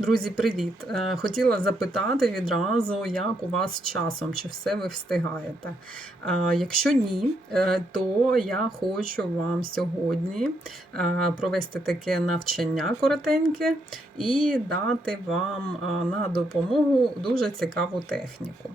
Друзі, привіт! Е, Хотіла запитати відразу, як у вас з часом, чи все ви встигаєте. Е, Якщо ні, е, то я хочу вам сьогодні провести таке навчання коротеньке і дати вам на допомогу дуже цікаву техніку.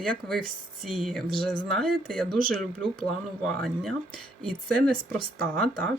Як ви всі вже знаєте, я дуже люблю планування, і це неспроста, так?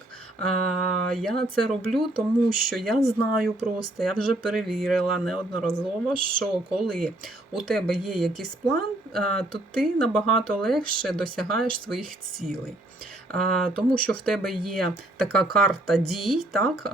Я це роблю, тому що я знаю просто, я вже перевірила неодноразово, що коли у тебе є якийсь план, то ти набагато легше досягаєш своїх цілей. Тому що в тебе є така карта дій, так?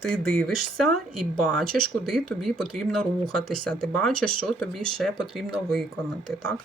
ти дивишся і бачиш, куди тобі потрібно рухатися. Ти бачиш, що тобі ще потрібно виконати, так?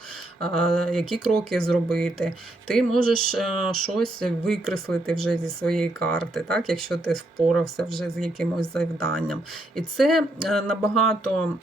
які кроки зробити. Ти можеш е, щось викреслити вже зі своєї карти, так? якщо ти впорався вже з якимось завданням. І це е, набагато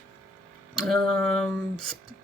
е,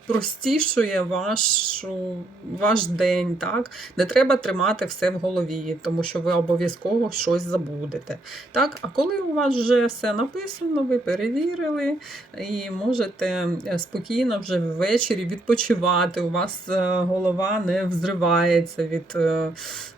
простішує вашу, ваш день. Так? Не треба тримати все в голові, тому що ви обов'язково щось забудете. Так? А коли у вас вже все написано, ви перевірили і можете е, спокійно вже ввечері відпочивати. У вас е, голова не взривається від е,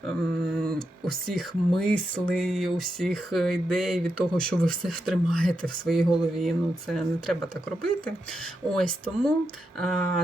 ем, усіх мислей, усіх ідей, від того, що ви все тримаєте в своїй голові. Ну, це не треба так робити. Ось тому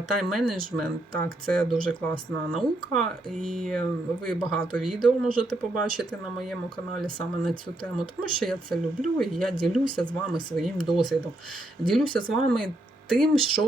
тайм-менеджмент, так, це дуже класна наука, і ви багато відео можете побачити на моєму каналі саме на цю тему, тому що я це люблю і я ділюся з вами своїм досвідом. Ділюся з вами. Тим, що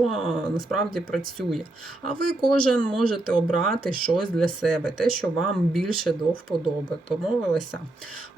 насправді працює. А ви кожен можете обрати щось для себе, те, що вам більше до вподоби. Домовилися.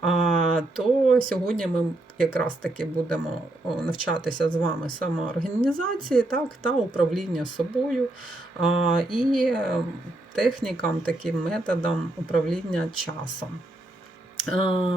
А, То сьогодні ми якраз таки будемо навчатися з вами самоорганізації так, та управління собою а, і е, технікам, таким методам управління часом.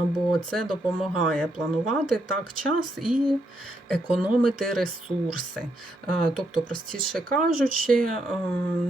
Бо це допомагає планувати так час і економити ресурси. Тобто, простіше кажучи,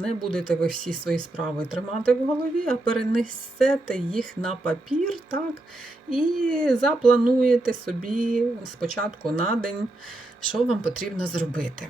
не будете ви всі свої справи тримати в голові, а перенесете їх на папір, так, і заплануєте собі спочатку на день, що вам потрібно зробити.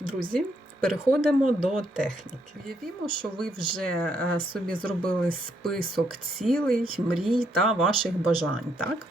Друзі. Переходимо до техніки. Уявімо, що ви вже е, собі зробили список цілей, мрій та ваших бажань. Так?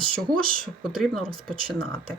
З чого ж потрібно розпочинати?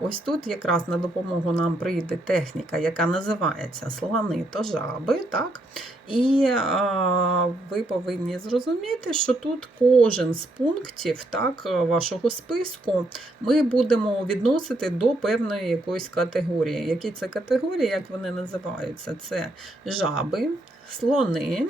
Ось тут якраз на допомогу нам прийде техніка, яка називається слони та жаби. Так? І а, ви повинні зрозуміти, що тут кожен з пунктів так, вашого списку ми будемо відносити до певної якоїсь категорії. Які це категорії, як вони називаються? Це жаби, слони,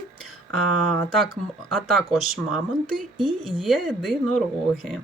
а, так, а також мамонти і єдинороги.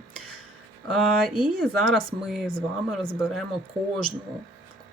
А, І зараз ми з вами розберемо кожну,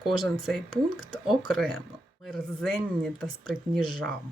кожен цей пункт окремо. Мерзенні та спритні жаби.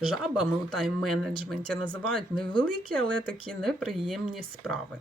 Жабами у тайм-менеджменті називають невеликі, але такі неприємні справи.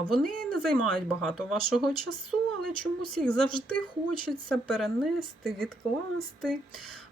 Вони не займають багато вашого часу, чомусь їх завжди хочеться перенести, відкласти.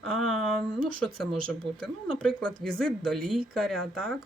А, Ну, Що це може бути? Ну, Наприклад, візит до лікаря, так?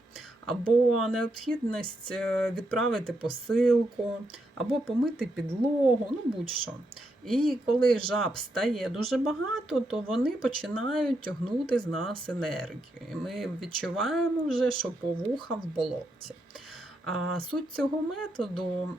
або необхідність е, відправити посилку, або помити підлогу, ну будь-що. І коли жаб стає дуже багато, то вони починають тягнути з нас енергію. І ми відчуваємо вже, що повуха в болоті. А Суть цього методу,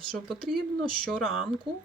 що потрібно щоранку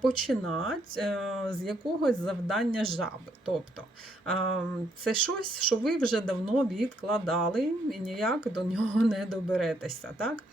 починати е, з якогось завдання жаби. Тобто це щось, що ви вже давно відкладали і ніяк до нього не доберетеся. Так?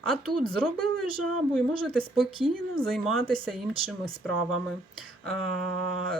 А тут зробили жабу і можете спокійно займатися іншими справами.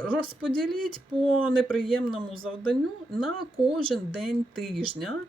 Розподіліть по неприємному завданню на кожен день тижня,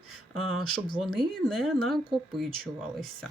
щоб вони не накопичувалися.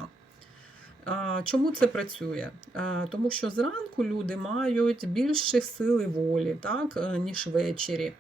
Чому це працює? Тому що зранку люди мають більше сили волі, так, е, ніж ввечері.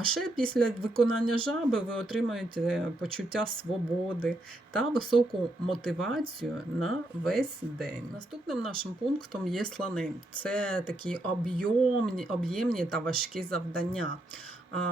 А ще після виконання жаби ви отримаєте почуття свободи та високу мотивацію на весь день. Наступним нашим пунктом є слони. Це такі об'ємні об'ємні та важкі завдання.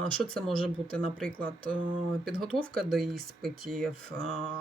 Що це може бути, наприклад, е, підготовка до іспитів,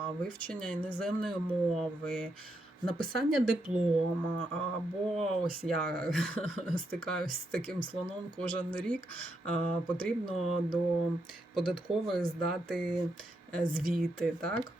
вивчення іноземної мови, написання диплома, або ось я стикаюсь з таким слоном кожен рік. Потрібно до податкової здати е, звіти. Так?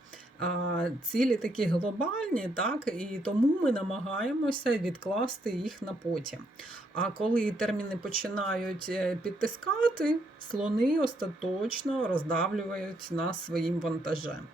Цілі такі глобальні, так, і тому ми намагаємося відкласти їх на потім. А коли терміни починають е, підтискати, слони остаточно роздавлюють нас своїм вантажем.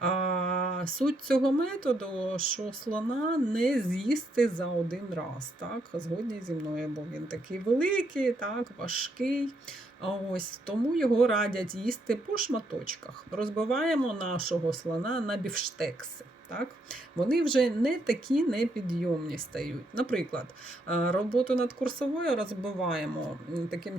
А суть цього методу, що слона не з'їсти за один раз. Так? Згодні зі мною, бо він такий великий, так, важкий. Ось тому його радять їсти по шматочках. Розбиваємо нашого слона на бівштекси. Так? Вони вже не такі непідйомні стають. Наприклад, е, роботу над курсовою розбиваємо таким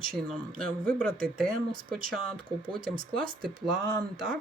чином: е, вибрати тему спочатку, потім скласти план, так?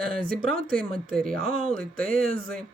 е, зібрати матеріали, тези.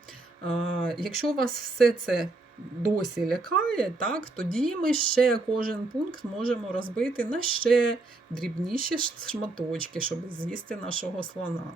Якщо у вас все це досі лякає, так, тоді ми ще кожен пункт можемо розбити на ще дрібніші шматочки, щоб з'їсти нашого слона.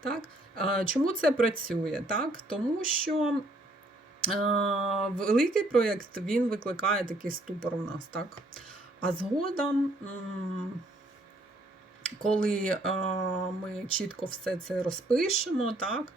Так? Чому це працює? Так? Тому що великий проєкт він викликає такий ступор у нас. Так? А згодом. Коли ми чітко все це розпишемо, так,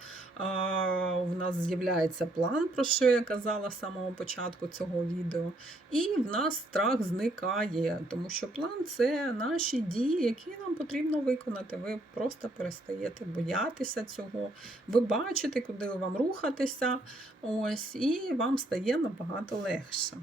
в нас з'являється план, про що я казала з самого початку цього відео, і в нас страх зникає, тому що план це наші дії, які нам потрібно виконати. Ви просто перестаєте боятися цього, ви бачите, куди вам рухатися, ось, і вам стає набагато легше.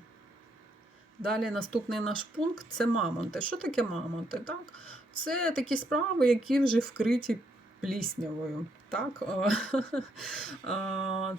Далі наступний наш пункт це мамонти. Що таке мамонти? Так? Це такі справи, які вже вкриті пліснявою. Так?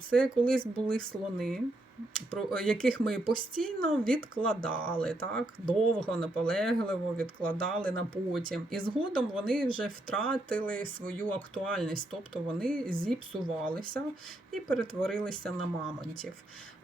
Це колись були слони, про яких ми постійно відкладали, так? довго, наполегливо відкладали на потім. І згодом вони вже втратили свою актуальність, тобто вони зіпсувалися і перетворилися на мамонтів.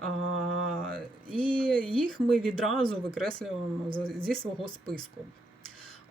А, І їх ми відразу викреслюємо зі свого списку.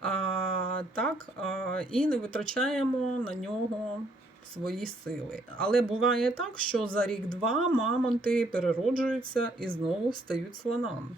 А, так, а, і не витрачаємо на нього свої сили. Але буває так, що за рік-два мамонти перероджуються і знову стають слонами.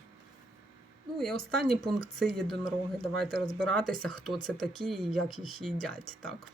Ну і останній пункт це єдинороги. Давайте розбиратися, хто це такі і як їх їдять. Так?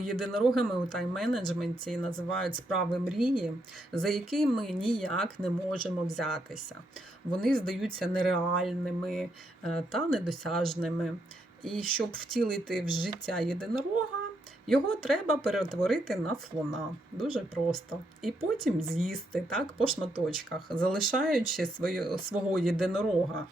Єдинорогами у тайм-менеджменті називають справи мрії, за які ми ніяк не можемо взятися. Вони здаються нереальними е, та недосяжними. І щоб втілити в життя єдинорога, його треба перетворити на слона. Дуже просто. І потім з'їсти так, по шматочках, залишаючи свою, свого єдинорога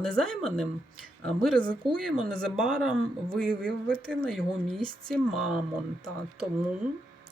незайманим, ми ризикуємо незабаром виявити на його місці мамонта. Тому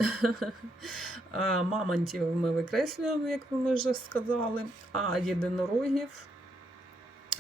мамонтів ми викреслюємо, як ми вже сказали, а єдинорогів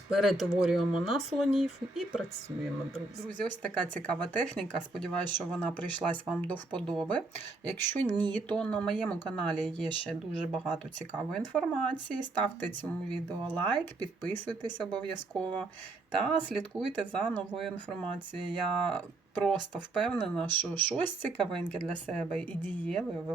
перетворюємо на слонів і працюємо, друзі. Друзі, ось така цікава техніка. Сподіваюсь, що вона прийшлась вам до вподоби. Якщо ні, то на моєму каналі є ще дуже багато цікавої інформації. Ставте цьому відео лайк, підписуйтесь обов'язково та слідкуйте за новою інформацією. Я просто впевнена, що щось цікавеньке для себе і дієве ви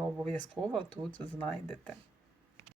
обов'язково тут знайдете.